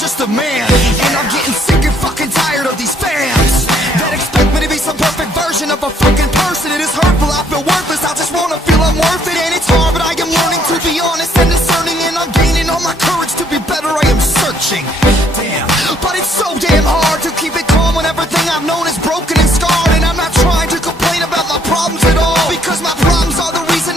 just a man. And I'm getting sick and fucking tired of these fans. That expect me to be some perfect version of a fucking person. It is hurtful, I feel worthless, I just wanna feel I'm worth it And it's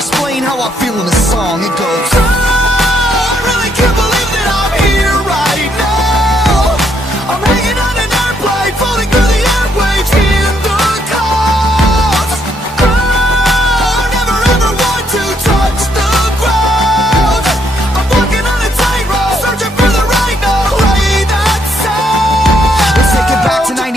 explain how I feel in a song.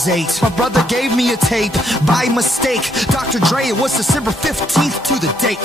was eight. My brother gave me a tape by mistake. Dr. Dre, it was December 15th to the date.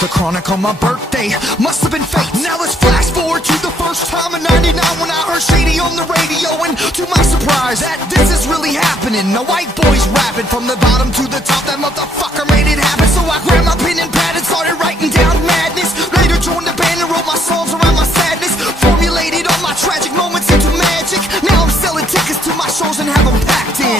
The chronic on my birthday must have been fake. Now let's flash forward to the first time in 99 when I heard Shady on the radio. And to my surprise, that this is really happening. A white boy's rapping from the bottom to the top. That motherfucker made it happen. So I grabbed my pen and pad and started writing down madness.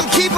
I'm keeping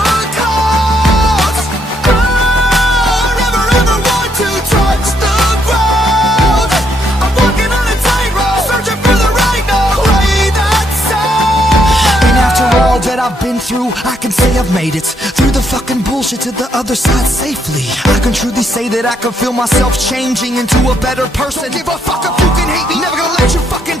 that I've been through I can say I've made it Through the fucking bullshit to the other side safely. I can truly say that I can feel myself changing into a better person. Don't give a fuck if you can hate me Never gonna let you fucking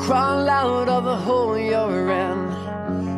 crawl out of the hole you're in.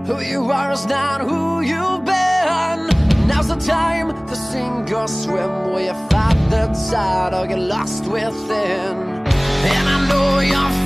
Who you are is not who you've been. Now's the time to sink or swim. Will you fight the tide or get lost within. And I know you're.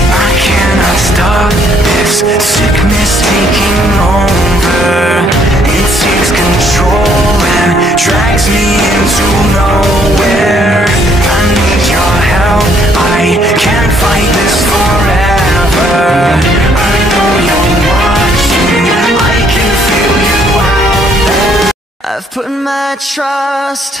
I've put my trust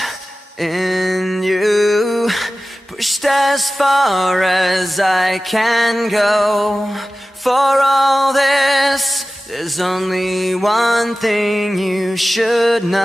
in you. Pushed as far as I can go. For all this, there's only one thing you should know.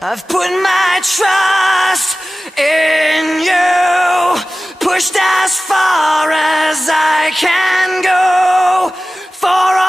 I've put my trust in you. Pushed as far as I can go. For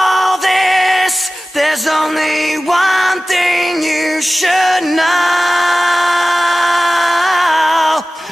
there's only one thing you should know.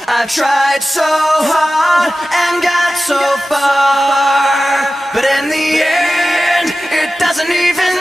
I've tried so hard and got so far, but in the end, it doesn't even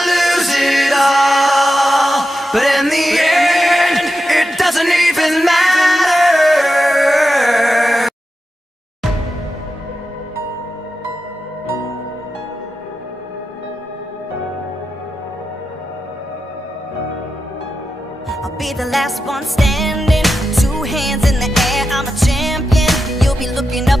be the last one standing. Two hands in the air, I'm a champion. You'll be looking up